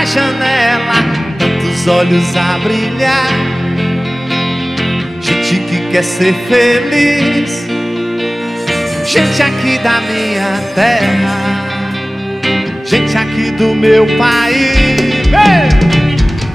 na janela Tantos olhos a brilhar. Gente que quer ser feliz Gente aqui da minha terra Gente aqui do meu país.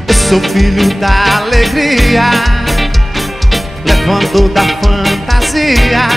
Eu sou filho da alegria Levando da fantasia.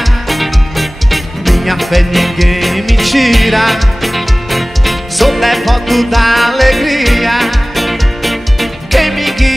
Minha fé ninguém me tira. Sou devoto da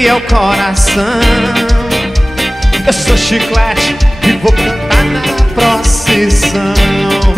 é o coração. Eu sou chiclete e vou cantar na procissão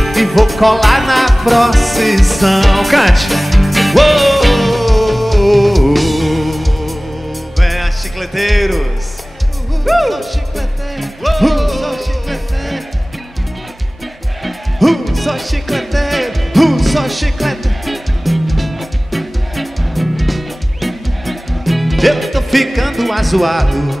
azoado.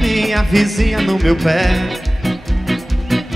Minha vizinha no meu pé.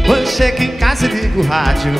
Quando chego em casa e ligo o rádio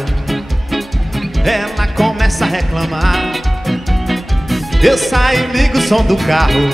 Ela começa a reclamar. Eu saio e ligo o som do carro.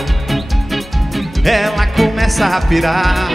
Ela começa a pirar.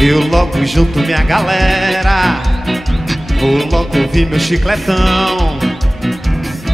Eu logo junto minha galera. Vou logo ouvir meu chicletão.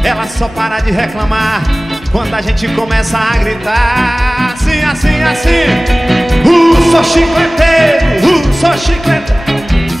Ela só para de reclamar Quando a gente começa a gritar Assim, assim, assim Uh, sou chicleteiro, uh, sou chicleteiro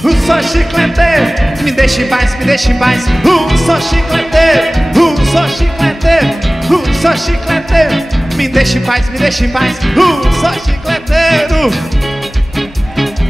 Uh, sou chicleteiro, me deixe em paz, me deixe em paz. Uh, sou chicleteiro, uh, sou chicleteiro, uh, sou chicleteiro, me deixe em paz, me deixe em paz. Uh, sou chicleteiro,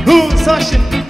uh, sou chicleteiro.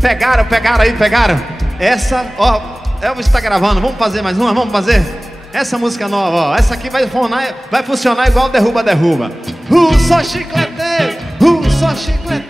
Pegaram, pegaram aí, pegaram. Essa, ó, Elvis está gravando. Vamos fazer mais uma? Vamos fazer? Essa música nova, ó. Essa aqui vai funcionar, vai funcionar igual derruba, derruba. Uh, sou chicleteiro, uh, sou chicleteiro.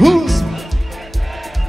Uh,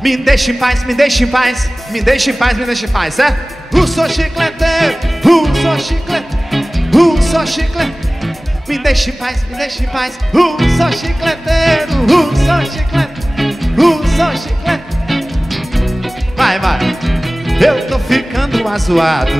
me deixe em paz, me deixe em paz, me deixe em paz, me deixe em paz, certo? Uh, sou chicleteiro, uh, sou chicleteiro, uh, chicleteiro. Me deixe em paz, me deixe em paz, uh, sou chicleteiro, uh, sou chicleteiro, uh, chicleteiro. Vai, vai. Eu tô ficando azoado.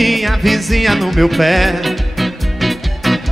Minha vizinha no meu pé.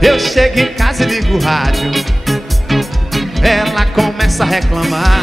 Eu chego em casa e ligo o rádio. Ela começa a reclamar.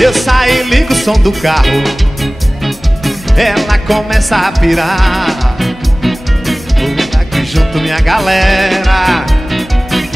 Eu saio e ligo o som do carro. Ela começa a pirar. Vou aqui junto minha galera.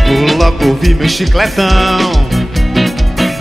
Vou logo ouvir meu chicletão.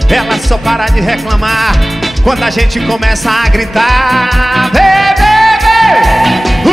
Ela só para de reclamar Quando a gente começa a gritar. Vê,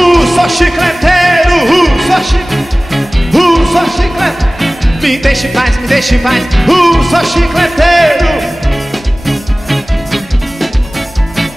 vê Uh, chicleteiro Uh, sou chicleteiro Uh, sou chicleteiro Me deixe paz, me deixe em paz. Uh, sou chicleteiro.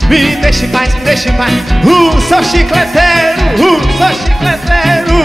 Me deixe paz, me deixe em paz. Uh, sou chicleteiro Uh, sou chicleteiro.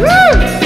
Uh!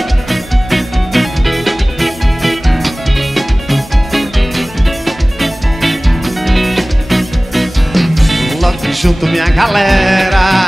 Junto minha galera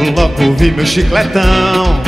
O louco vi meu chicletão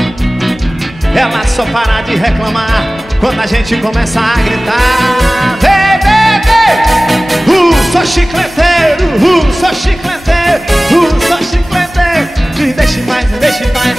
ela só para de reclamar quando a gente começa a gritar. Vem, vem, vem! Uh, sou chicleteiro, uh, sou chicleteiro, uh, sou chicleteiro. Me deixe mais, me deixe mais.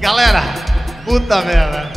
Galera, puta merda.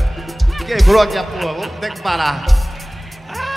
Quebrou aqui a porra, vou ter que parar.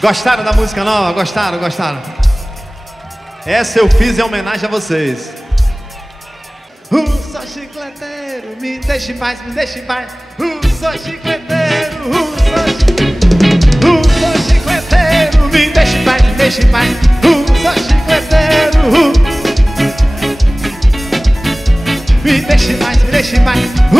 Gostaram da música nova? Gostaram, gostaram? Essa eu fiz em homenagem a vocês. Uh, sou chicleteiro, me deixe paz, me deixe paz. Uh, sou chicleteiro,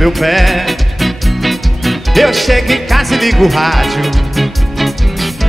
meu pé. Eu chego em casa e ligo o rádio.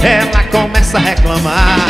Ela começa a reclamar.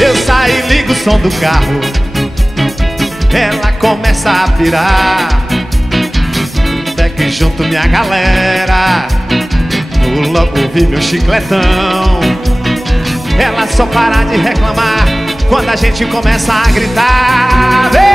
Eu saio e ligo o som do carro. Ela começa a pirar. Até que junto minha galera. Eu logo ouvi meu chicletão. Ela só para de reclamar quando a gente começa a gritar.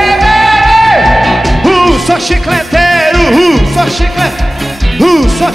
Sou chicleteiro, uh, sou chicleteiro, uh, sou...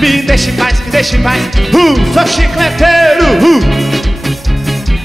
Me deixe paz, me deixe paz, uh, sou chicleteiro, uh,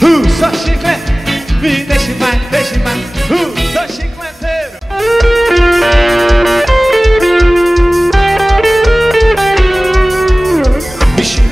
uh, sou chicleteiro, me deixe paz, me deixe paz, uh, sou chicleteiro.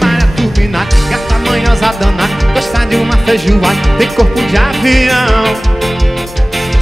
Maria turbinada, gata manhosa danada, gosta de uma feijoada, tem corpo de avião.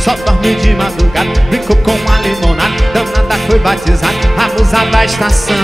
Só dorme de madrugada, brincou com a limonada Danada foi batizada, a musa da estação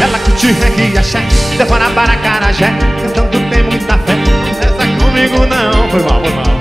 Ela curte reggae e axé, devora baracarajé Cantando tem muita fé, reza comigo não Foi mal, foi mal.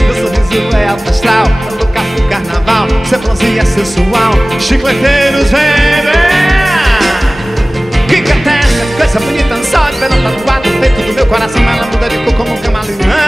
Meu sorriso é alto astral, louca pro carnaval. Seu bronze é sensual, chicleteiros vem, vem. Que canta essa coisa bonita, só de verão tatuado No peito do meu coração, ela muda de cor como um camaleão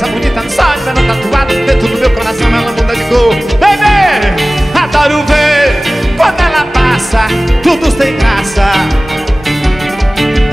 Coisa bonita no sol, vendo tatuado Dentro do meu coração ela muda de cor. Bebê, adoro ver Quando ela passa, tudo tem graça.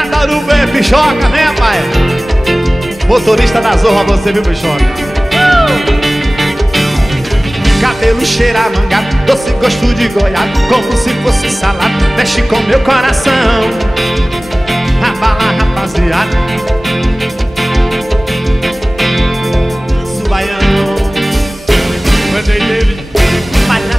Adoro ver pichoca, né pai? Motorista da zorra, você viu pichoca! Cabelo cheira a manga, doce gosto de goiaba Como se fosse salada, mexe com meu coração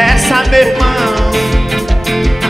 essa, meu irmão?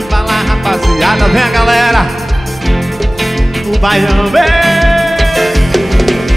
Fala rapaziada, vem a galera O baião vem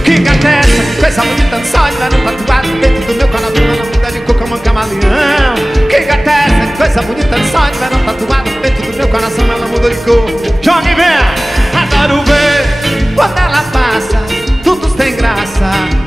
Que gata é essa? Coisa bonita, só ainda não tatuado Dentro do meu coração, na muda de coco, um camaleão Que gata é essa? Coisa bonita, só ainda não tatuado Dentro do meu coração, ela muda de cor e vem, adoro ver Quando ela passa tem graça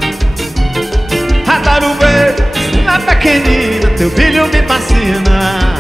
pequenina Teu brilho me fascina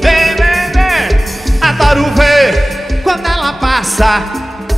Vem, vem, vem Adoro ver quando ela passa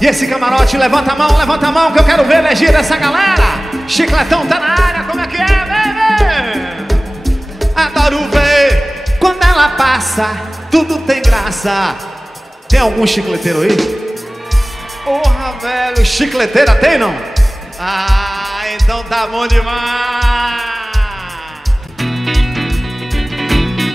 E esse camarote, levanta a mão, levanta a mão Que eu quero ver elegir essa galera Chicletão tá na área, como é que é? Vem, vem Adoro ver quando ela passa Tudo tem graça Tem algum chicleteiro aí? Porra, velho, chicleteira tem não? Ah, então tá bom demais!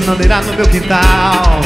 Bananeira no meu quintal.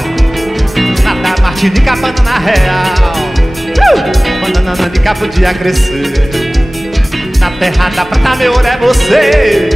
Nada Martini, banana real. Uh! Banana de podia crescer terra da prata, meu ouro é você.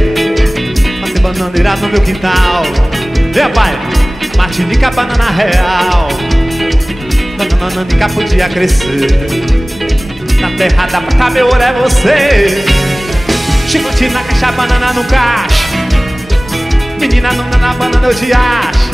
Mas bananeira no meu quintal. Vem pai, martinica, banana real Bananica podia crescer Na terra da prata, meu ouro é você. Chicote na caixa, banana no caixa Menina, não na banana eu te acho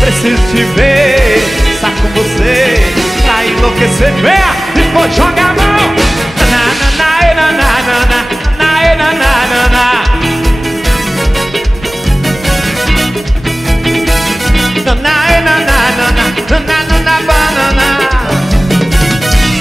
Preciso te ver, estar com você Pra enlouquecer, e pô, joga a mão na na na na na na na na na na na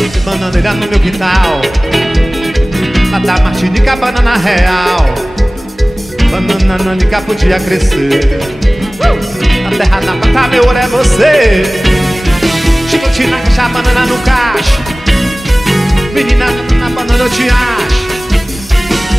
Na Bananeira no meu quintal Matar martinica, banana real Banana nanica podia crescer. Na terra na prata, meu ouro é você. Chicote na caixa, banana no caixa Menina, na banana eu te acho.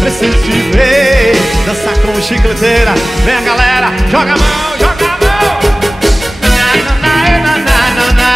Preciso te ver Dançar com chicleteira. Vem a galera, joga a mão, joga a mão. Na.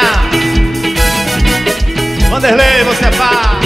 Vanderlei, você é pá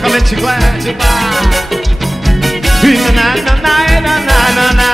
na. Boca mente chiclete, pá na, na, na, na, na, na, na.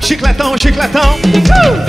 Chicletão, chicletão uh!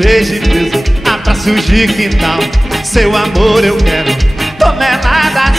Beijo e peso, abraço de quintal Seu amor eu quero Toneladas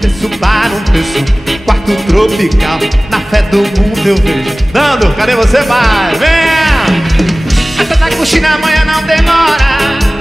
Terço para um terço Quarto tropical Na fé do mundo eu vejo Nando, cadê você, vai? Vem! Até da coxina amanhã não demora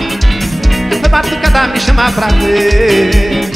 Foi batucada me chamar pra ver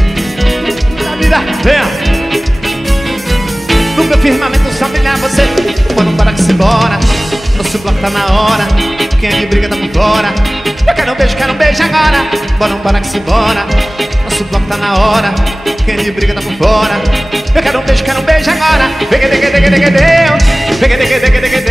Na vida, vem! No meu firmamento só brilhar você Quando para que se embora Nosso bloco tá na hora Quem é de briga tá por fora Eu quero um beijo, quero um beijo agora Bora para que se embora Nosso bloco tá na hora Quem é de briga tá por fora Eu quero um beijo, quero um beijo agora Pegue, pegue, pegue, pegue, Pegue, pegue, pegue, pegue,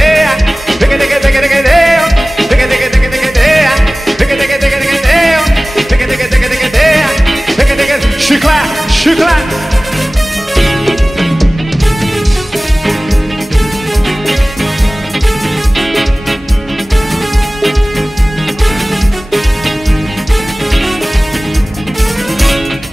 Pegue, pegue, pegue, pegue, deu Pegue, chiclete, chiclete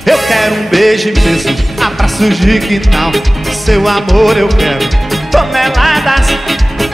Eu quero um beijo imenso, abraços de quintal Seu amor eu quero toneladas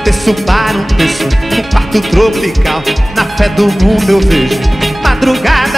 Terço para um terço, um quarto tropical. Na fé do mundo eu vejo madrugada!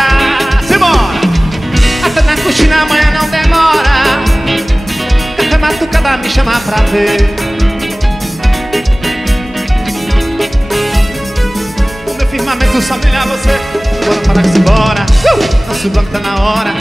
Até na amanhã não demora. Café matucada me chama pra ver. O meu firmamento só brilha você. Bora para que se bora uh! Nosso bloco tá na hora.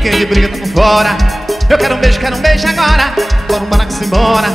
Quem de briga tá por fora. Eu quero um beijo, quero um beijo agora. Bora um que se embora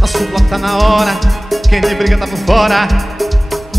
Nosso bloco tá na hora. Quem de briga tá por fora.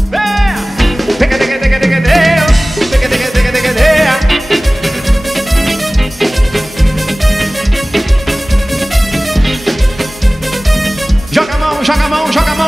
Vem! Pega, pega, pega, pega, Deus Pega, pega, pega, pega, Deus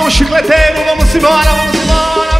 mão, chicleteiro, vamos embora, vamos embora,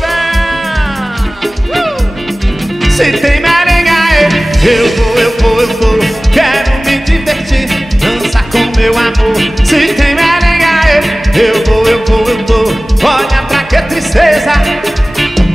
vem! Se tem merengaê, eu vou, eu vou, eu vou, quero me divertir, dançar com meu amor. Se tem merengaê, eu vou, eu vou, eu vou, olha pra que tristeza.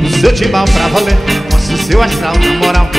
O seu timbal pra valer, mostra o seu astral, na moral,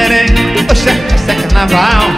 merengue, oxe, esse é carnaval.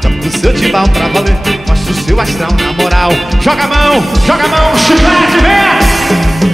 Toca o seu timbal pra valer, mostra o seu astral, na moral. Joga a mão, joga a mão, chiclete, vem!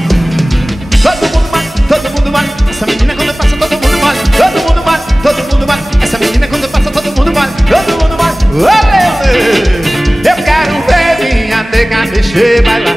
Todo mundo vai, todo mundo vai. Essa menina quando passa, todo mundo vai. Todo mundo vai, todo mundo vai. Essa menina quando passa, todo mundo vai. Todo mundo vai. Olê, olê. Eu quero ver minha nega mexer, vai lá.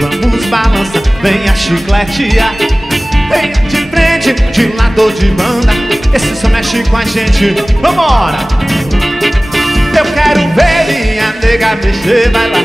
Vamos balançar, venha chicletear. Venha de frente, de lado ou de banda. Esse só mexe com a gente. Vambora! Eu quero ver minha nega mexer, vai lá.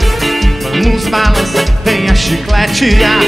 Vamos balançar, venha chicletear.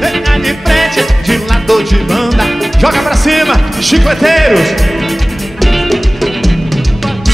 Venha de frente, de lado de banda. Joga pra cima, chicleteiros.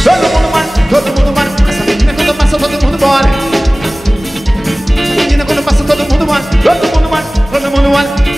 Todo mundo vai, todo mundo vai. Essa menina quando passa, todo mundo bora. Essa menina quando passa, todo mundo vai. Todo mundo vai, todo mundo vai.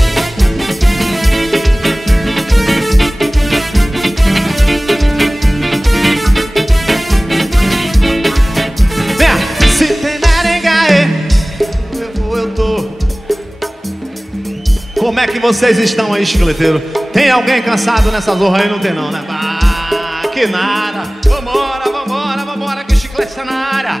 Vocês estão aí, chicleteiro? Tem alguém cansado nessa zorra aí? Não tem não, né? Ah, que nada. Vambora, vambora, vambora, que chiclete está na área.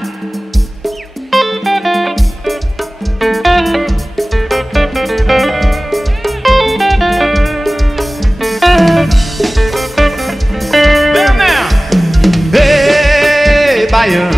Ei, baiana,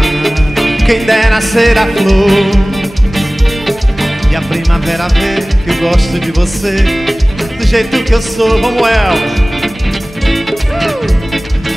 quem dera ser a flor a primavera vê que eu gosto de você. Do jeito que eu sou, vamos El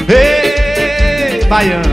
Ei, baiana.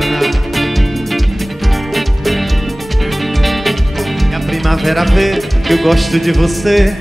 E a primavera vê que eu gosto de você.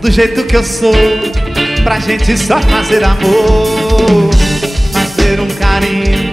Do jeito que eu sou Pra gente só fazer amor. Fazer um carinho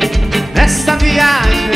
nessa viagem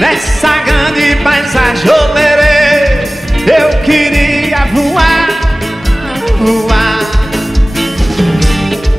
Nessa grande paisagem voar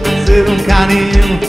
Fazer um carinho.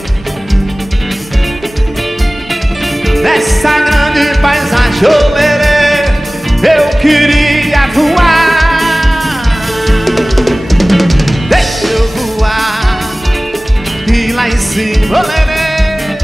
Nessa grande paisagem olerê Eu queria voar. Deixa eu voar. E lá em cima olerê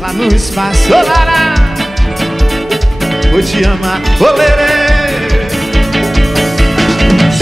Lá no espaço olará Vou te amar, olerê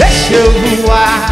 Deixa eu voar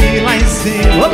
E lá em cima,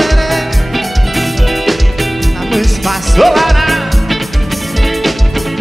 Lá no espaço olará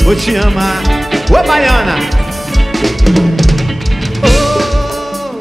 Vou te amar, ô baiana.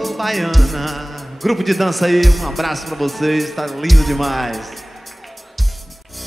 Ô baiana. Grupo de dança aí, um abraço pra vocês, tá lindo demais.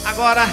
Agora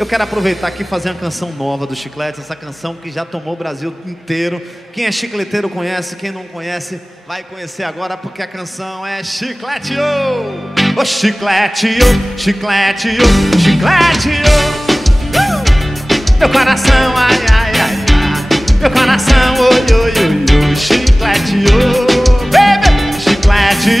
eu quero aproveitar aqui e fazer uma canção nova do Chiclete, essa canção que já tomou o Brasil inteiro. Quem é chicleteiro conhece, quem não conhece vai conhecer agora porque a canção é Chiclete Ô oh, Chiclete Ô, Chiclete Ô, Chiclete Ô uh! Meu coração, ai, ai, ai, ai. Meu coração, oi, oi, oi, oi. Chiclete Ô, baby! Chiclete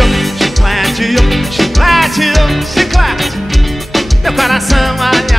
Ô, Chiclete Ô, Chiclete Ô, Chiclete. Meu coração, ai, ai,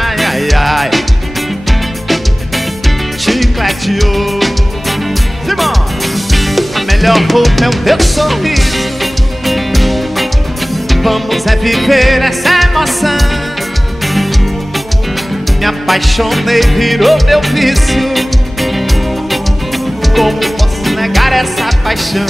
melhor roupa é o teu sorriso. Vamos é viver essa emoção. Me apaixonei, virou meu vício. Como posso negar essa paixão?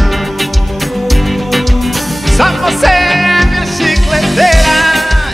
Só você é minha chicleteira.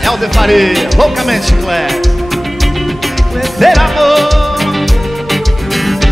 Helder Faria, loucamente chiclete Chicleteiro amor.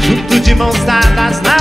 Junto de mãos dadas na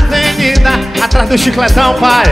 Atrás do chicletão, pai.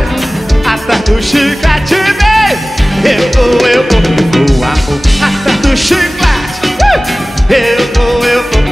Atrás do chiclete, vem. Eu vou, eu vou, vou. Amor Atrás do chiclete. Uh! Eu vou, eu vou,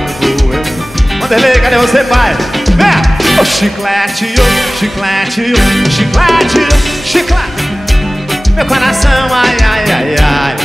vou, eu vou Vanderlei, cadê você, pai? Vem! O chiclete, o chiclete, o chiclete, o chiclete. Meu coração, ai, ai, ai, ai.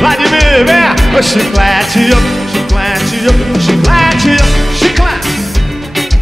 Vladimir, vem! O chiclete, o chiclete, o chiclete, o chiclete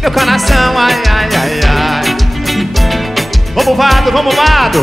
Meu coração, ai, ai, ai, ai. Vamos, Vado, vamos, Vado.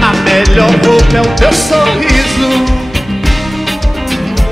A melhor roupa é o teu sorriso.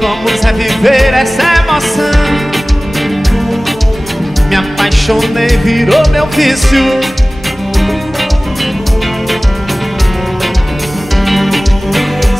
Vamos reviver essa emoção. Me apaixonei, virou meu vício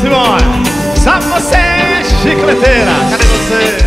Simone, só você chicleteira Cadê você?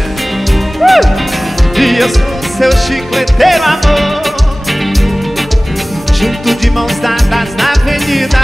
Uh! E eu sou seu chicleteiro amor Junto de mãos dadas na avenida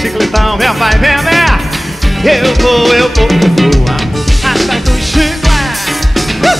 Chicletão, vem, pai, vem, vem eu vou, eu vou, eu vou, amor Atrás do chiclete uh!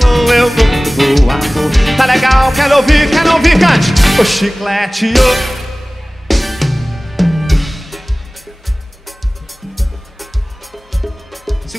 Vou, eu vou, vou, amor Tá legal, quero ouvir, quero ouvir, cante O chiclete, oh.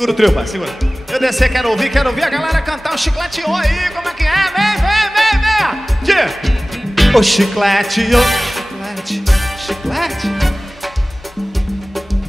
Segura o trio, pai, segura Eu descer, quero ouvir, quero ouvir a galera cantar o chiclete oh aí, como é que é? Vem, vem, vem, vem Tira O chiclete, oh Chiclete, chiclete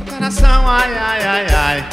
coração, ai, ai, ai, ai.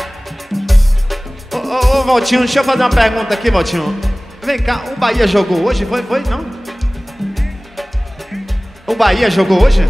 Ô, ô, ô, Valtinho, deixa eu fazer uma pergunta aqui, Valtinho. Vem cá, o Bahia jogou hoje? Foi, foi, não? O Bahia jogou hoje?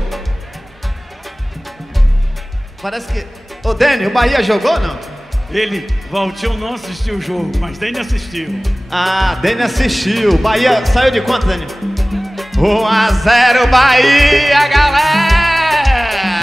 Parece que. Ô, Dani, o Bahia jogou não? Ele, Valtinho, não assistiu o jogo, mas Dani assistiu. Ah, Dani assistiu. Bahia saiu de quanto, Dani? 1 a 0 Bahia, galera!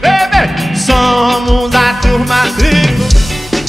Bebê, somos a turma trigo.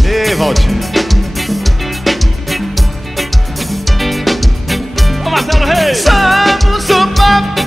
Ei, Valtinho. Ô, Marcelo Reis! Somos o povo.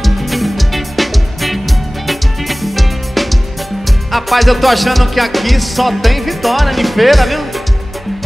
Rapaz, eu tô achando que aqui só tem vitória de feira, viu?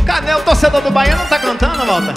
Cadê o torcedor do Bahia? Não tá cantando, volta?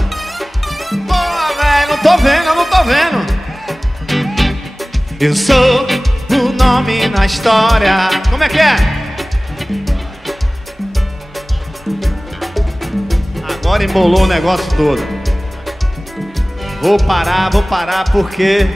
Pô, velho, não tô vendo, eu não tô vendo. Eu sou o nome na história. Como é que é? Agora embolou o negócio todo. Vou parar, vou parar porque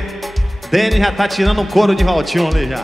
Denis já tá tirando um couro de Valtinho ali já.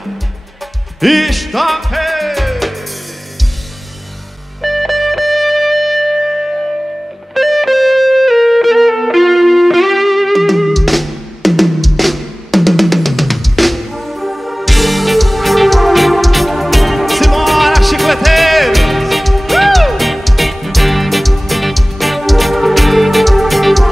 Está rei.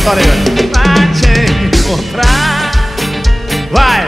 Repertório aí. Pra te encontrar, vai,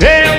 eu.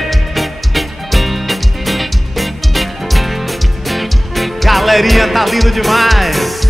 Galerinha tá lindo demais.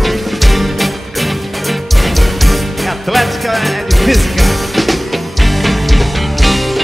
É Atlética é de física.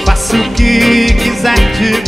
Faça o que quiser de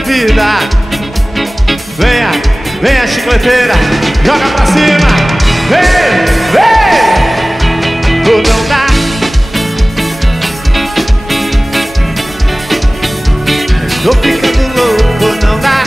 vida. Venha, venha chicleteira, joga pra cima. Vem, vem. Tu não dá. Tô ficando louco, não dá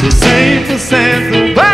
Sou cem por cento Vai, vai,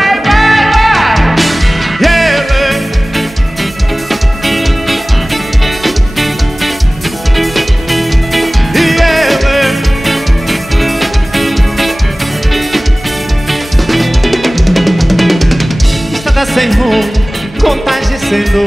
Dor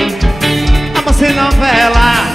Amor sem novela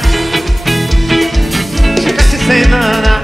Chega-se sem nana.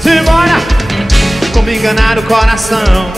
Simbora Como enganar o coração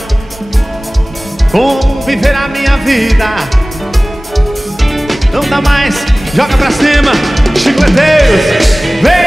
Como viver a minha vida. Não dá mais Joga pra cima Chicleteiros Venha,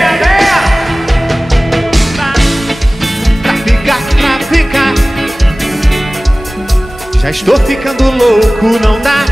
Já estou ficando louco Não dá.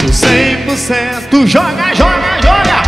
Sou cem por cento Joga, joga, joga.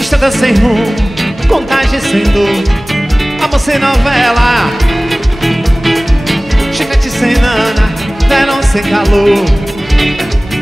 Estrada sem rumo Contagem sem dor. Amor sem novela sem nana Verão sem calor.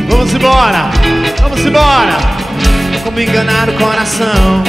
Vamos embora, vamos embora. Como enganar o coração.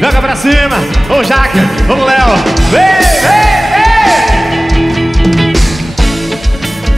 Joga pra cima, ô Jaque, vamos Léo. Vem, vem, vem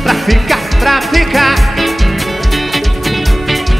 Pra ficar, pra ficar.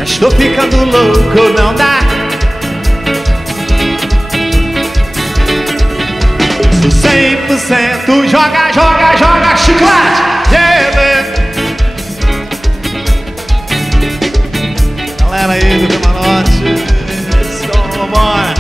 Estou ficando louco, não dá Sou cem por cento Joga, joga, joga chiclete. Yeah, Galera aí do camarote Vambora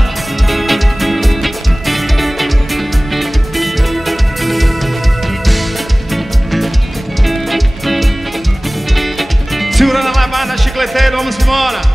Segurando a lavada, chicleteiro, vamos embora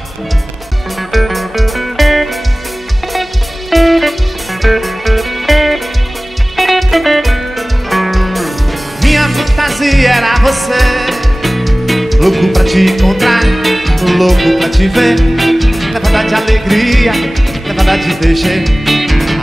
fantasia era você. Louco pra te encontrar Louco pra te ver. Levada de alegria Levada de desejo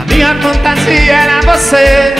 A minha fantasia era você.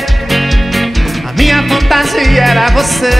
A minha fantasia era você.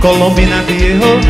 Colombina de erro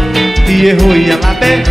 De erro ia lá ver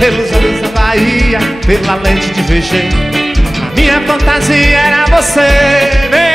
Pelos olhos da Bahia Pela lente de VG A minha fantasia era você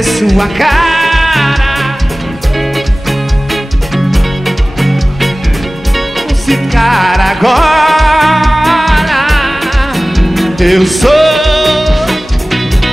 ver sua cara. Se cara agora. Eu sou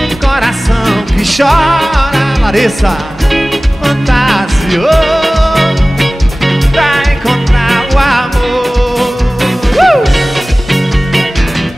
um coração que chora Larissa Fantasiou uh!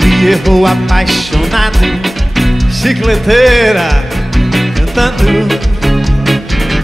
E eu vou apaixonado Chicleteira Cantando.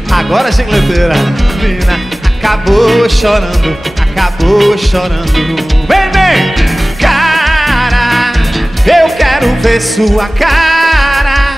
Agora chicleteira Mina acabou chorando Acabou chorando. Vem, vem Cara Eu quero ver sua cara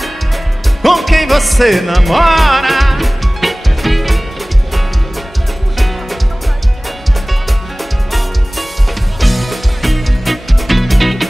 Com quem você namora.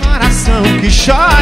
Coração que chora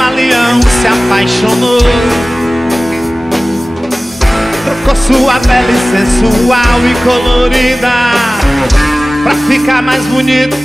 camaleão se apaixonou. Trocou sua pele sensual e colorida Pra ficar mais bonito.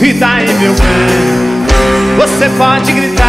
E daí meu bem Você pode gritar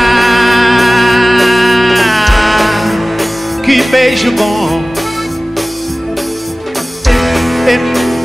Que beijo bom.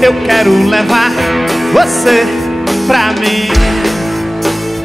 Eu quero levar você pra mim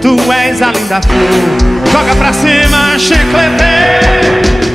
Tu és a linda flor. Joga pra cima, chiclete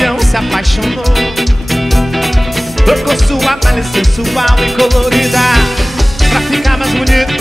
Se apaixonou. Trocou sua pele sensual e colorida pra ficar mais bonito.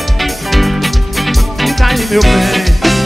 E tá aí, meu bem,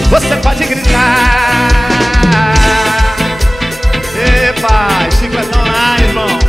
você pode gritar. Epa, chicletão lá, irmão.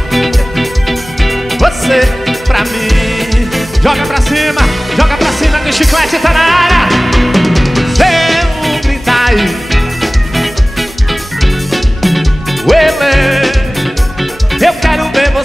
Você pra mim. Joga pra cima, joga pra cima que o chiclete tá na área.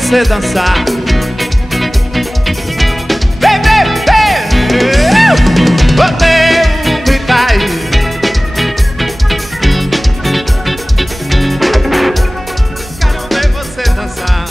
Você dançar. Vem, vem, vem. Vem gritar aí. Quero ver você dançar.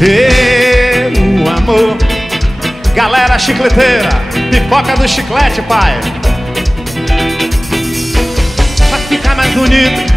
Meu amor Galera chicleteira Pipoca do chiclete, pai Pra ficar mais bonito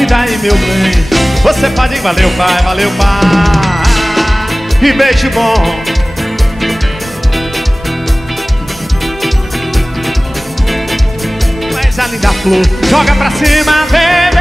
E daí, meu bem? Você pode... Valeu, pai, valeu, pai. E beijo bom. Mas a linda flor. Joga pra cima, bebê.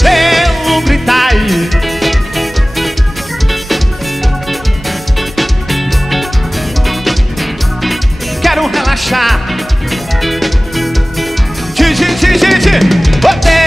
Vem, gritar aí. Relaxar. Gigi, Gigi, Gigi, botei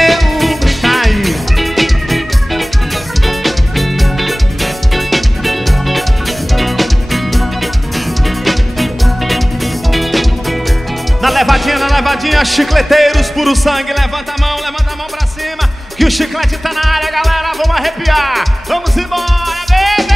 levadinha, chicleteiros, puro sangue, levanta a mão, levanta a mão pra cima, que o chiclete tá na área, galera, vamos arrepiar, vamos embora, baby!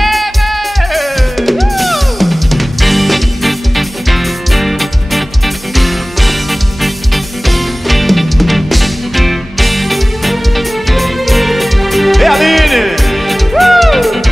E Aline! Uh!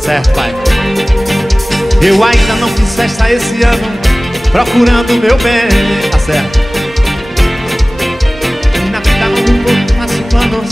Certo, pai. Eu ainda não fiz festa esse ano, procurando meu bem. Tá certo. E na vida não mudou, faço planos,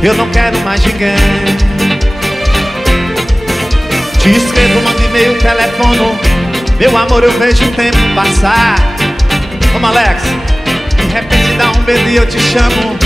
eu não quero mais ninguém. Te escrevo, mando e-mail, telefono. Meu amor, eu vejo o tempo passar. Vamos, Alex. De repente dá um beijo e eu te chamo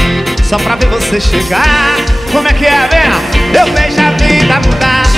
Só pra ver você chegar Como é que é, vem? Eu vejo a vida mudar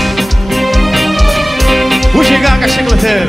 É chicleteiro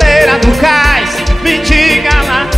Beira do cais Me diga lá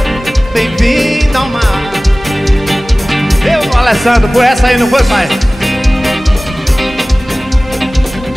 Bem-vindo ao mar Eu, Alessandro, por essa aí não foi, pai?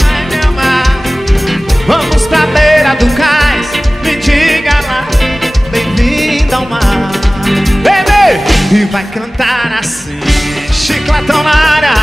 Ai, meu mar Vamos pra beira do cais me diga lá, bem-vinda ao mar Bebê! E vai cantar assim, chiclatão na área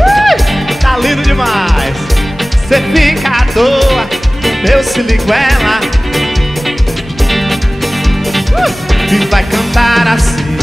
uh! Tá lindo demais Cê fica à toa, meu siliguela uh! E vai cantar assim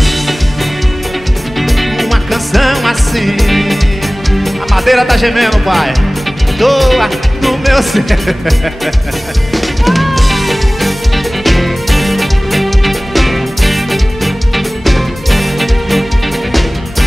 Uma canção assim. A madeira tá gemendo, pai Toa no meu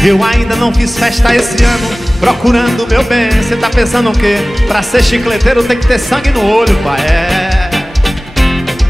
Eu ainda não fiz festa esse ano Procurando meu bem Cê tá pensando o quê? Pra ser chicleteiro tem que ter sangue no olho, pai É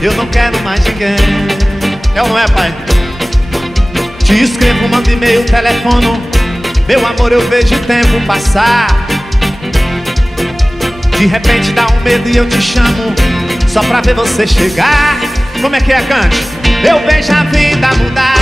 Eu não quero mais ninguém É ou não é, pai? Te escrevo, mando e-mail, telefono Meu amor, eu vejo o tempo passar De repente dá um medo e eu te chamo Só pra ver você chegar Como é que é, cante? Eu vejo a vida mudar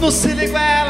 No Siliguela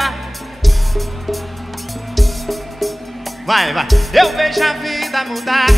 Vai, vai Eu vejo a vida mudar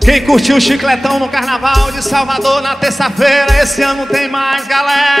Quem curtiu o chicletão no carnaval de Salvador na terça-feira, esse ano tem mais, galera.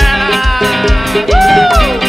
Uh!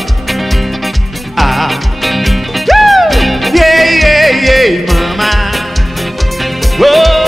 Ah. Uh! Yeah, yeah, yeah, mama. Oh,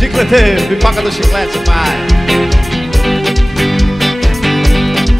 Chiclete, pipoca do chiclete, pai.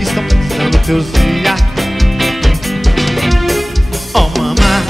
Estão pensando teus dias Oh, mama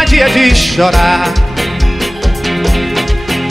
É dia de chorar.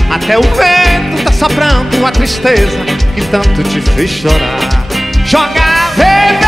Até o vento tá soprando a tristeza Que tanto te fez chorar. Joga, vem,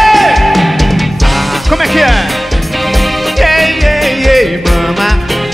Ah, como é que é? Ei, ei, ei, mama.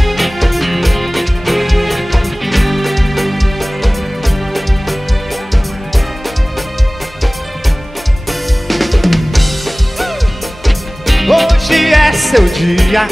Hoje é seu dia.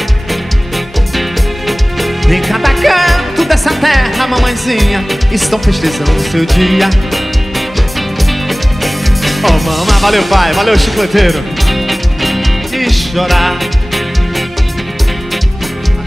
Em cada canto dessa terra, mamãezinha, estão festejando seu dia. Oh, mama, valeu, pai, valeu, chicleteiro. De chorar.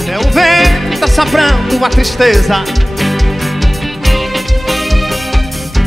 Até o vento tá soprando a tristeza.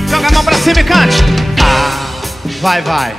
Joga a mão pra cima e cante. Ah, vai, vai.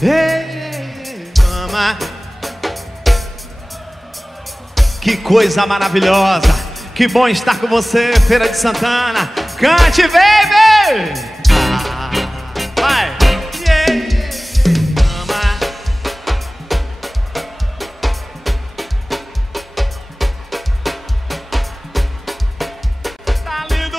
Ei, mama. Que coisa maravilhosa. Que bom estar com você, Feira de Santana. Cante, baby!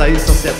Aí, sociedade,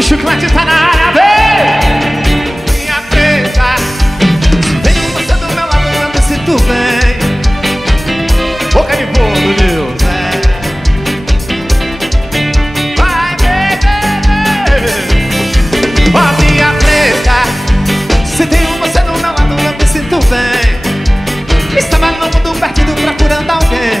no mundo perdido procurando alguém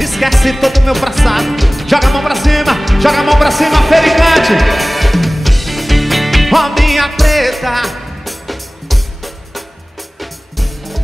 Esquece todo o meu passado Joga a mão pra cima, joga a mão pra cima, fericante Ó minha preta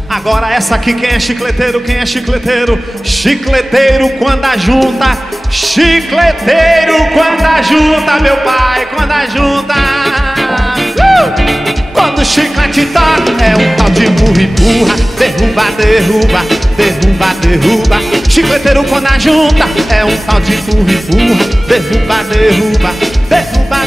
Agora essa aqui, quem é chicleteiro? Quem é chicleteiro? Chicleteiro quando a junta Chicleteiro quando a junta, meu pai Quando a junta uh! Quando o chiclete toca É um tal de empurra, empurra Derruba, derruba, derruba, derruba. Chicleteiro quando junta É um tal de empurra, empurra Derruba, derruba, derruba,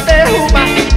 derruba.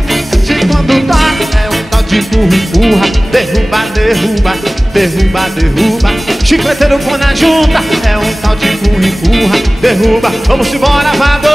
Quando toca é um tal de empurra, empurra Derruba, derruba, derruba, derruba. Chicleteiro quando junta é um tal de empurra, empurra Derruba, vamos embora, vado,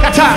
cachá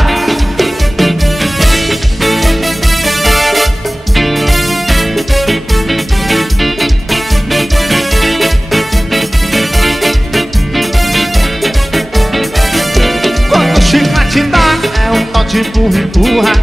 De empurra, empurra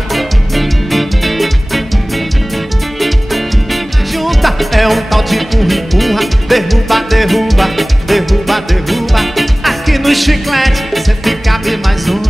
É um tal de empurra, empurra, derruba, derruba, derruba, derruba. Aqui no chiclete sempre cabe mais um.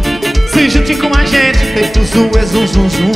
Se junte com a gente, feito zoe, zum, zum, zum.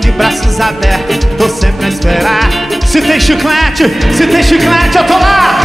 De braços abertos, tô sempre a esperar. Se tem chiclete, se tem chiclete, eu tô lá.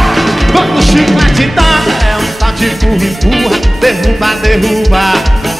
Quando o chiclete toca, é um tal de empurra, empurra, derruba, derruba.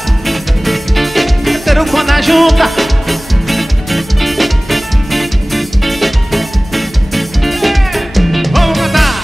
Junta. Vamos cantar!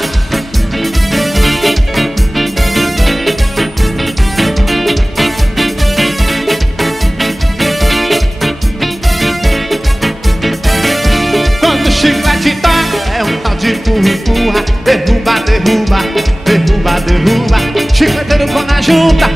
Quando o chiclete toca É um tal de empurra, empurra Derruba, derruba, derruba, derruba. Chicleteiro quando a junta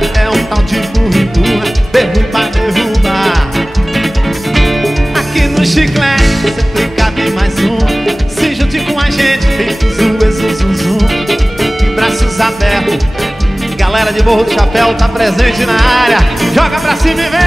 de Morro do Chapéu tá presente na área. Joga pra cima e vem.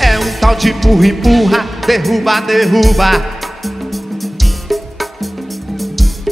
É um tal de empurra, empurra, derruba, derruba.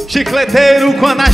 Chicleteiro quando a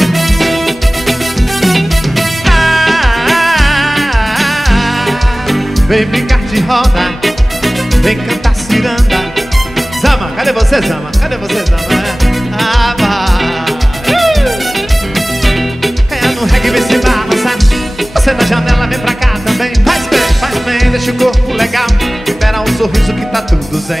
zen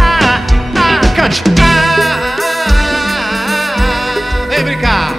Ah, ah, cante. Ah, ah, ah, Vem brincar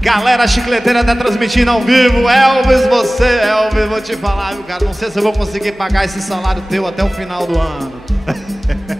Galera chicleteira tá transmitindo ao vivo. Elvis, você, Elvis, vou te falar, viu, cara? Não sei se eu vou conseguir pagar esse salário teu até o final do ano.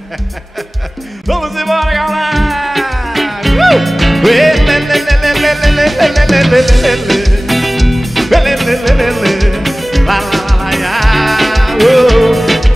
Vamos embora, galera! Uh! Lê, lê, lê,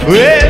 lê.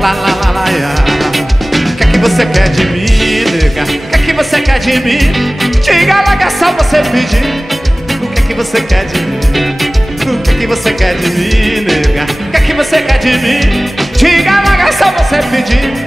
Lá, lá, lá, lá. O que é que você quer de mim, nega? O que é que você quer de mim? Diga logo é só você pedir. O que é que você quer de mim? O que é que você quer de mim, nega? O que é que você quer de mim? Diga logo é só você pedir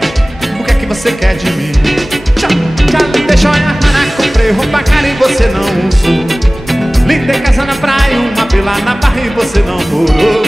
O que é que você quer de mim? Já me deixou em armana Comprei roupa cara e você não usou Lhe dei casa na praia, uma pila na barra e você não morou.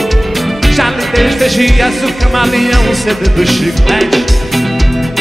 Já lhe dei dias, o camaleão, o CD do chiclete.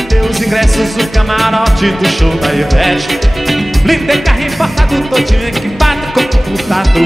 Dei os ingressos, o camarote do show da Ivete. Blindei carro importado, todinho equipado com computado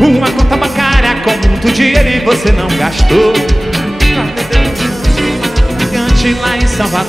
Uma conta bancária com muito dinheiro e você não gastou. Lá em Salvador.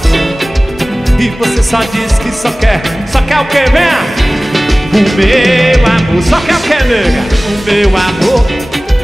E você só diz que só quer, só quer o que, venha? O meu amor, só quer o que, nega? O meu amor,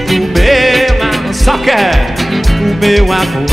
o meu amor, só quer o meu amor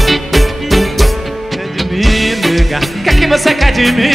Quer de mim, nega? O que é que você quer de mim?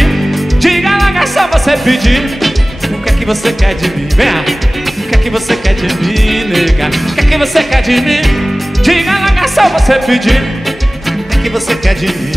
Diga logo, é só você pedir O que é que você quer de mim? Venha! O que é que você quer de mim, nega? O que é que você quer de mim? Diga logo, é só você pedir O que é que você quer de mim?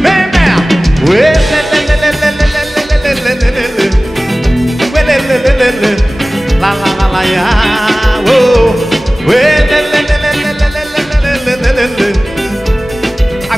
Vem, vem!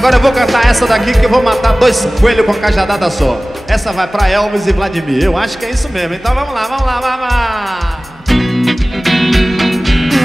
Agora eu vou cantar essa daqui que eu vou matar dois coelhos com cajadada só. Essa vai pra Elvis e Vladimir. Eu acho que é isso mesmo. Então vamos lá, vamos lá, vamos lá.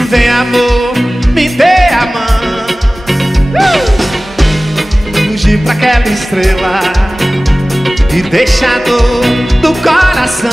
Vem amor, me dê a mão. Uh! Fugir pra aquela estrela e deixar dor do coração.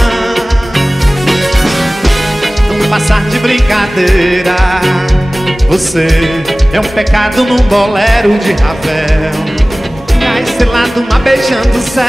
Não passar de brincadeira. Você é um pecado num bolero de Ravel. Cai estrelado, uma beijando o céu.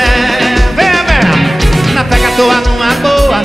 Vem, vem Na pega toa numa boa.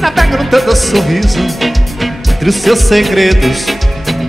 Na pega no teu sorriso. Entre os seus segredos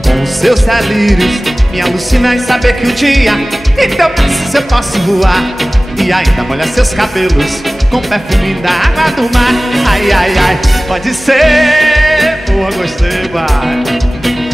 Com os seus delírios. Me alucina em saber que um dia Em teu braço eu posso voar. E ainda molhar seus cabelos Com perfume da água do mar. Ai, ai, ai Pode ser Boa, gostei, vai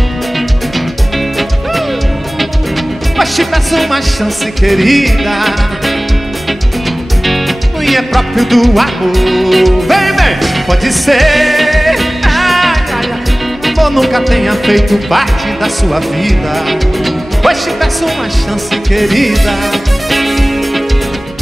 te peço uma chance, querida. E é próprio do amor. Vem, vem, pode ser. Ai, ai, ai. Nunca tenha feito parte da sua vida. Pois te peço uma chance, querida.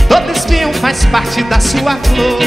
Todo espinho faz parte da sua flor.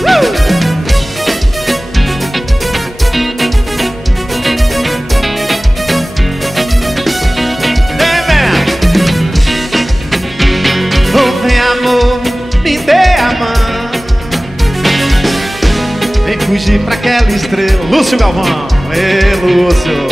Uh! Fugir pra aquela estrela. Lúcio Galvão, ê Lúcio.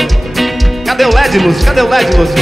Cadê o LED, Lúcio? Cadê o LED, Lúcio?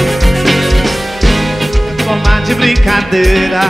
Forma de brincadeira.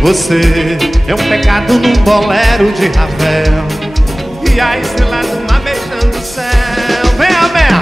Você é um pecado num bolero de Ravel. E a estrela do mar beijando o céu. Venha, venha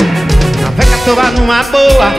Navega toda numa boa.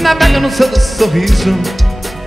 Navega no seu sorriso.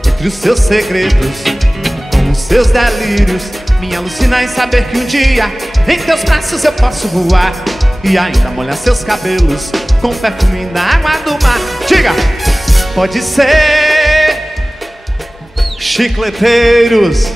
Entre os seus segredos Com os seus delírios. Me alucina em saber que um dia em teus braços eu posso voar E ainda molhar seus cabelos Com perfume da água do mar Diga! Pode ser Chicleteiros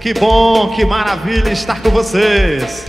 Que bom, que maravilha estar com vocês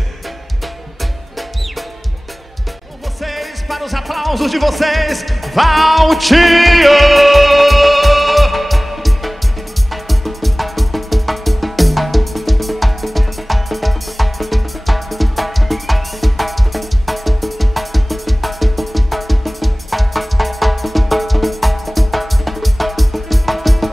Com vocês, para os aplausos de vocês Valtinho!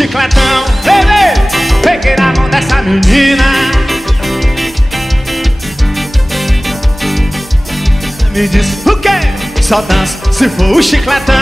Chicletão. Bebê, peguei na mão dessa menina. Me diz o quê? Só danço se for o chicletão.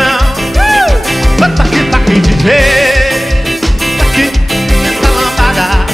Uh! Tá aqui, tá aqui, DJ Tá aqui, essa lambada.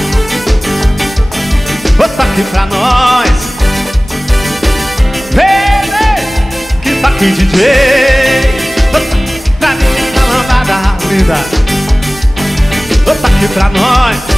Bota aqui pra nós. Bebê, que tá aqui, DJ linda Bota aqui pra nós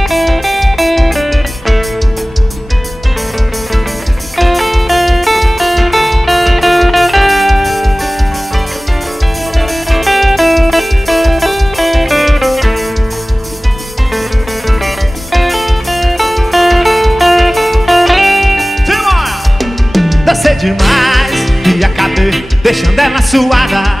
suada.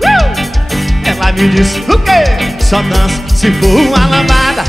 Uh! Ela me disse, o quê? Só danço se for uma lambada.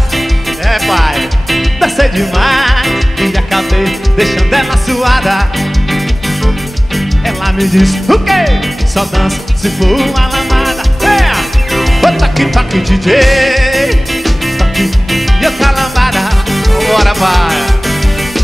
É, pai, dancei demais e acabei deixando ela suada. Ela me disse, o quê? Só danço se for uma lambada. É, o toque, toque, DJ. Toque e outra lambada. Bora, pai.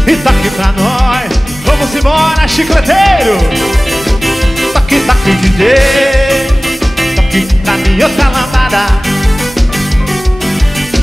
E toque pra nós. Vamos embora, chicleteiro. Toque, toque, DJ toque pra mim outra lambada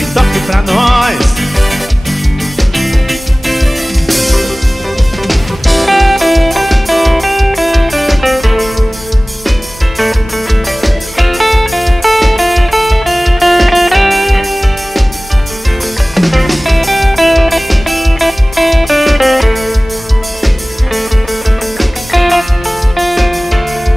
E toque pra nós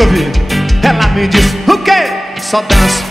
te ouvir. Ela me disse, o quê? Só danço.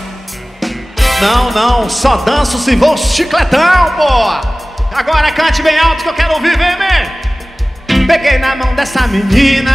Não, não, só danço se vou chicletão, pô. Agora cante bem alto que eu quero ouvir, vem, vem. Peguei na mão dessa menina.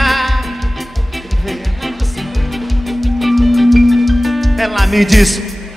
Ela me disse,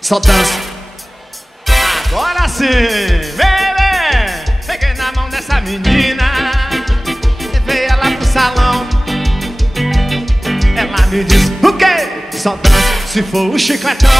só danço. Agora sim, se for o chicletão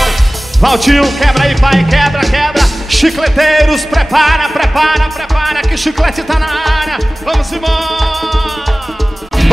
Valtinho, quebra aí, pai, quebra, quebra. Chicleteiros, prepara, prepara, prepara Que chiclete tá na área. Vamos embora.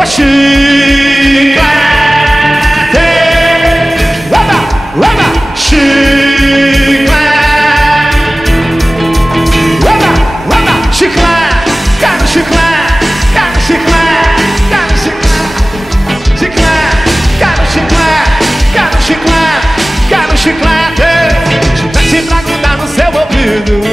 O chiclete! Leva, leva Chiclete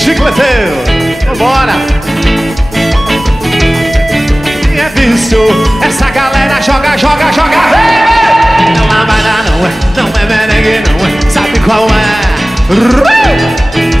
Chicleteiro, vambora. É vício Essa galera joga, joga, joga. Vem. Não lambada não é, não é merengue não é. Sabe qual é?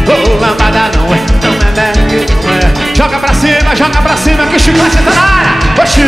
Oh, lambada não é, não é merengue não é. Joga pra cima, joga pra cima que chiclete tá na área. Oxi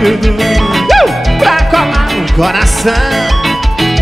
uh! Pra colar no coração.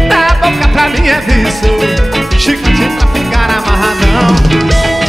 Da boca pra mim é vício Chiclete pra ficar amarradão.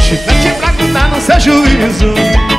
Chiclete pra grudar no seu juízo.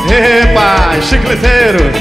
Epa, chicleteiro.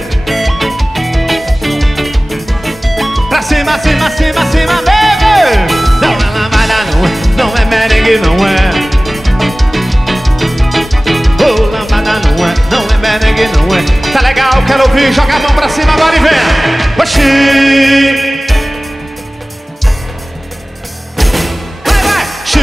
Pra cima, cima, cima, cima, baby. Não é lambada, não é. Não é merengue, não é. Oh, lambada, não é. Não é merengue, não é Legal, quero ouvir Joga a mão pra cima agora e vem Oxi Vai, vai! Chi-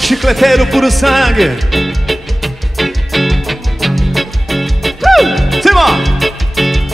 Chicleteiro puro sangue. Uh! Simão!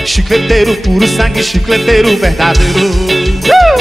Chicleteiro puro sangue, chicleteiro verdadeiro. Uh!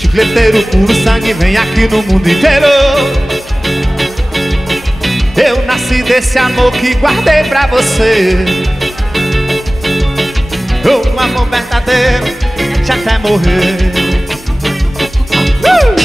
Chicleteiro puro sangue, vem aqui no mundo inteiro. Nasci desse amor que guardei pra você. Um amor verdadeiro de até morrer uh!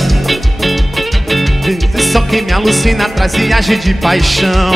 Só que me alucina traz viagem de paixão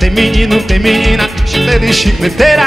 Tem menino, tem menina, chicleteira e chicleteira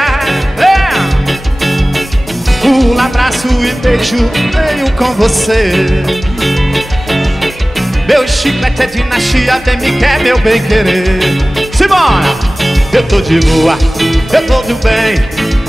é! Pula, abraço e beijo, venho com você Meu chiclete é dinastia, vem me quer meu bem querer. Simbora! Eu tô de boa, eu tô do bem.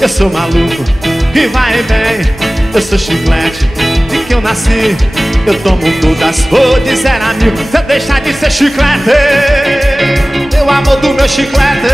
Eu sou maluco, que vai bem Eu sou chiclete, de que eu nasci. Eu tomo todas, vou de zero a mil. Se eu deixar de ser chiclete. Eu amor do meu chiclete.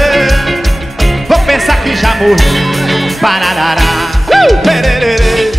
Vou pensar que já morri. Pararará. Uh!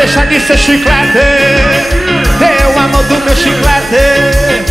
Deixar de ser chiclete. Eu amor do meu chiclete.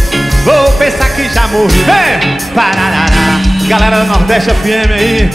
Vou pensar que já morri. Vem! Pararará. Galera do Nordeste FM aí.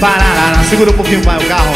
Pararará. Segura um pouquinho pai, o carro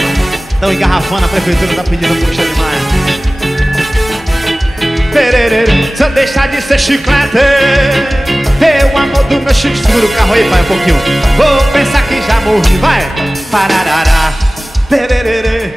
Estão engarrafando, a prefeitura tá pedindo puxa demais. Se eu deixar de ser chiclete Eu amor do meu chiclete. Segura o carro aí pai, um pouquinho. Vou pensar que já morri, vai! Pararará Pererê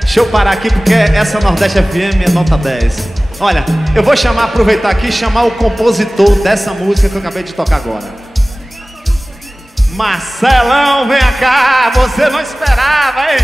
Deixa eu parar aqui porque essa Nordeste FM é nota 10 Olha, eu vou chamar, aproveitar aqui e chamar o compositor dessa música que eu acabei de tocar agora. Marcelão, vem cá, você não esperava, hein?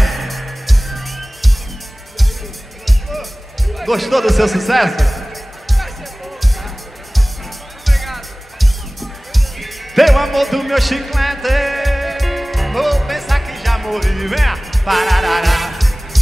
Gostou do seu sucesso? Teu amor do meu chiclete, vou pensar que já morri, vem, pararará,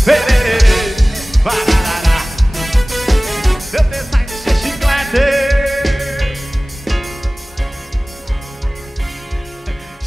vererê, pararará. Seu design de ser chiclete.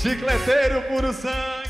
Chicleteiro puro sangue.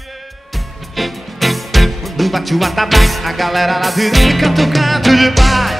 Quando bate o atabaque A galera lá de canto, canto de paz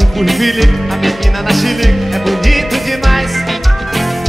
O curvilhe, a menina na chile É bonito demais.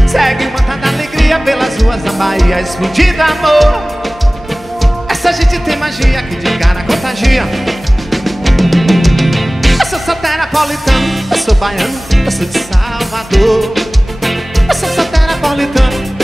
Segue uma da alegria pelas ruas da Bahia Explodindo amor Essa gente tem magia que de cara contagia eu sou terapolitano, eu sou baiano, eu sou de Salvador. Eu sou terapolitano.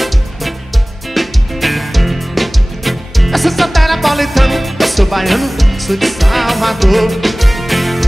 Eu sou terapolitano, eu sou baiano, eu sou de Salvador.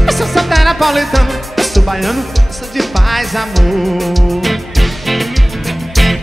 Eu sou terapolitano, eu sou baiano, eu sou de paz, amor.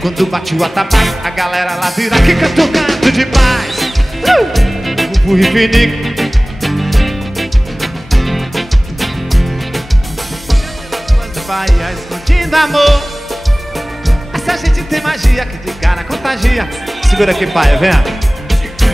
Quando bate o atabaque, a galera lá vira que canto, canto de paz. O Rifinico Bahia escondido amor. Essa gente tem magia que de cara contagia Segura aqui, pai, vem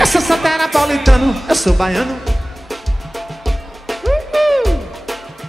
Eu sou terapolitano, eu sou baiano.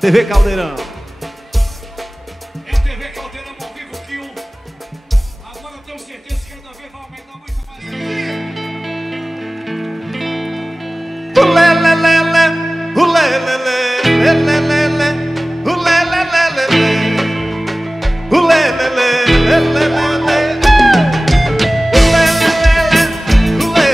TV Caldeirão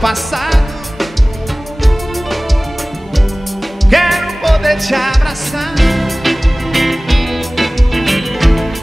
passado. Quero poder te abraçar,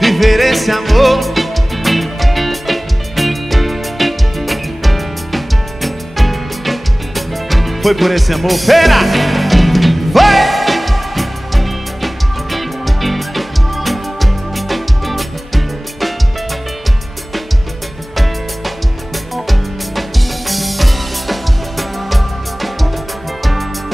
viver esse amor. Foi por esse amor, feira.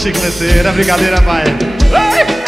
Sou chicleteiro, a brincadeira vai Oh!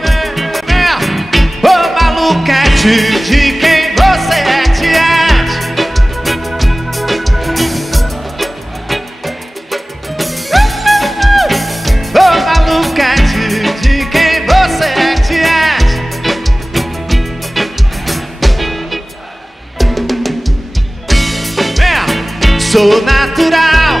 Sou natural.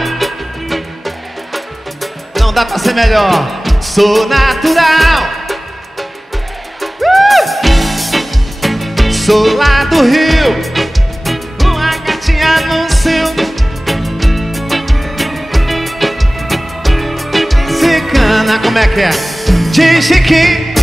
Não dá pra ser melhor. Sou natural. Uh! Sou lá do Rio. Uma gatinha no cio. Cicana, como é que é? De Chiquinho.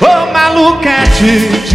Ô maluquete,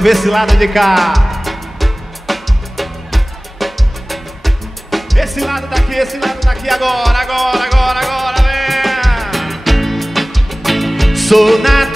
ver esse lado de cá. Esse lado daqui, esse lado daqui, agora, agora, agora, agora, vem. Sou natural.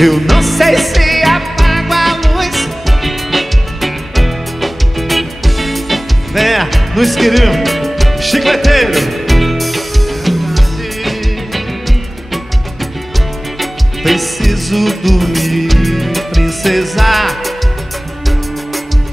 Eu não sei se apago a luz. Venha, no esquirinho, chicleteiro. Preciso dormir, princesa,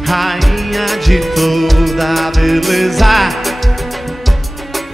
rainha de toda beleza.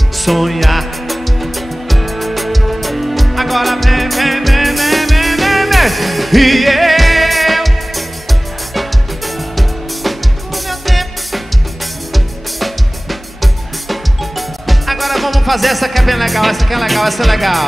Sonhar. E eu. O meu tempo. Agora vamos fazer essa que é bem legal, essa que é legal, essa é legal.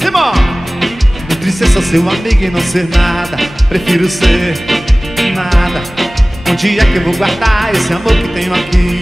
Simão! Precisa ser seu amigo e não ser nada. Prefiro ser nada. Onde é que eu vou guardar esse amor que tenho aqui?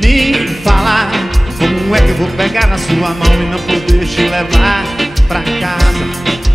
Me falar como é que eu vou pegar na sua mão e não poder te levar pra casa.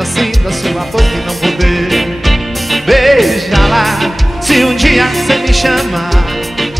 Assim da sua boca e não poder beijar lá. Se um dia você me chamar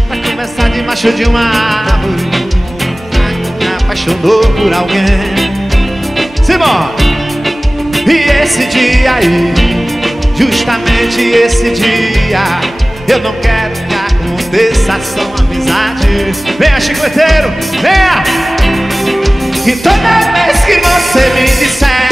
pra conversar debaixo de uma árvore, apaixonou por alguém. Simão! E esse dia aí, justamente esse dia, eu não quero que aconteça só uma amizade. Venha, chicleteiro, venha! E toda vez que você me disser,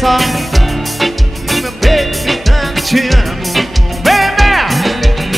só. E meu peito gritando, te amo.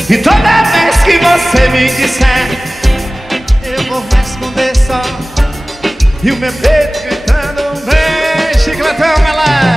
E toda vez que você me disser, eu vou responder só. E o meu peito gritando, vem, chicletão, galera!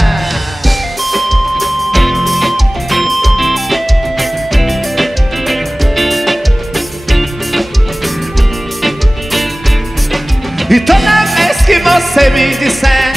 E toda vez que você me disser,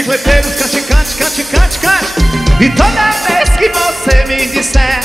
chicleteiros, cante, cante, cante, cante, cante. E toda vez que você me disser,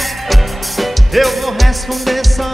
eu vou responder só.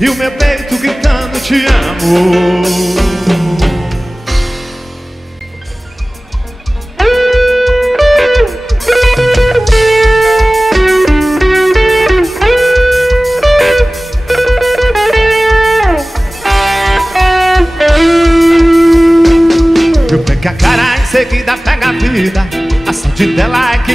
E o meu peito gritando te amo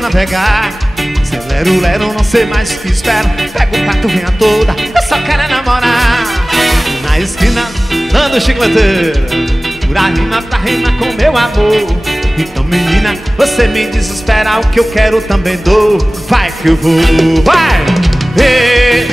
navegar. Acelero, lero, não sei mais o que espero. Pego o pato, venha toda Eu só quero é namorar. Na esquina, dando chicleteira Pura rima pra rima com meu amor. Então menina, você me desespera O que eu quero também dou. Vai que eu vou, vai! Ei,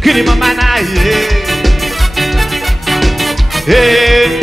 queria mamar na Ei, Kirimamanaia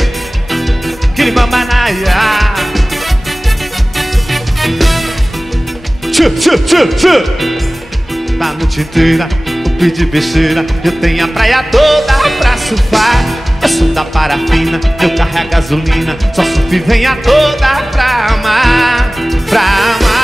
Da noite inteira, eu pedi besteira. Eu tenho a praia toda pra surfar. Eu sou da parafina, eu carrego a gasolina. Só surf venha toda pra amar Pra amar,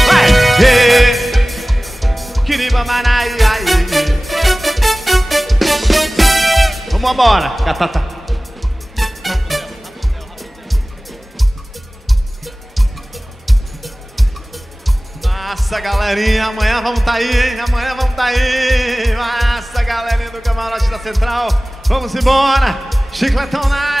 Massa, galerinha, amanhã vamos tá aí, hein? Amanhã vamos tá aí. Massa, galerinha do Camarote da Central. Vamos embora. Chicletão na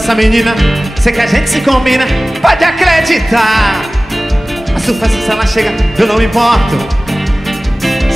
dessa menina. Sei que a gente se combina, pode acreditar. Se faz se ela chega, eu não me importo.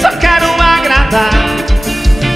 Só quero agradar.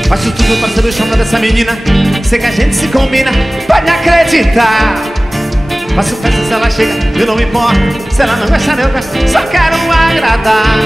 Faço tudo pra ser o xodó dessa menina. Sei que a gente se combina, pode acreditar. Faço festa se ela chega, eu não me importo. Se ela não gosta, eu gosto. Só quero agradar.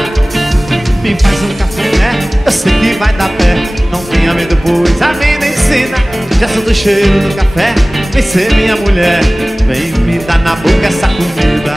Me faz um café, eu sei que vai dar pé. Não tenha medo, pois a vida ensina. Já sou do cheiro do café Vem ser minha mulher. Vem me dar na boca essa comida.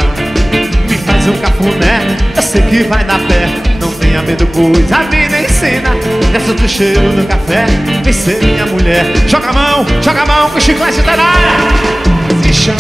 Me faz um cafuné, eu sei que vai dar pé. Não tenha medo, pois a vida ensina. Sou do cheiro do café. Vem ser minha mulher. Joga a mão, joga a mão, o chiclete na área Se chama,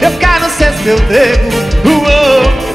eu quero ser seu dedo Uou.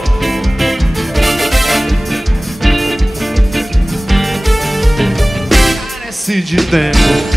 carece de tempo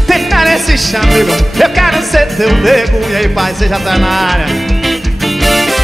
Carece chamego. Eu quero ser teu nego E aí pai, você já tá na área.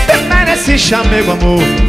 Tem carece chamego amor